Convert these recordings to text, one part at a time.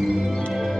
Música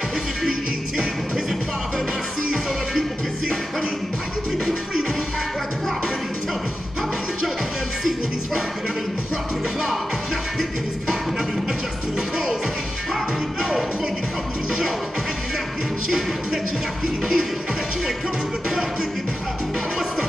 when he's rocking? I mean, rocking it live, not thinking he's copping. I mean, adjusting his clothes. I mean, how do you know when you come to the show and you're not getting cheated, that you're not getting heated, that you ain't come to the club thinking, uh, I must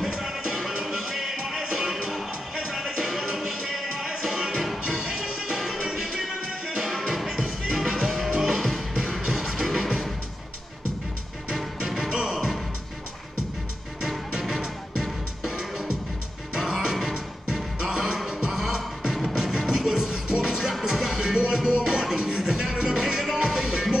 more money. And now that I'm paying off, they look more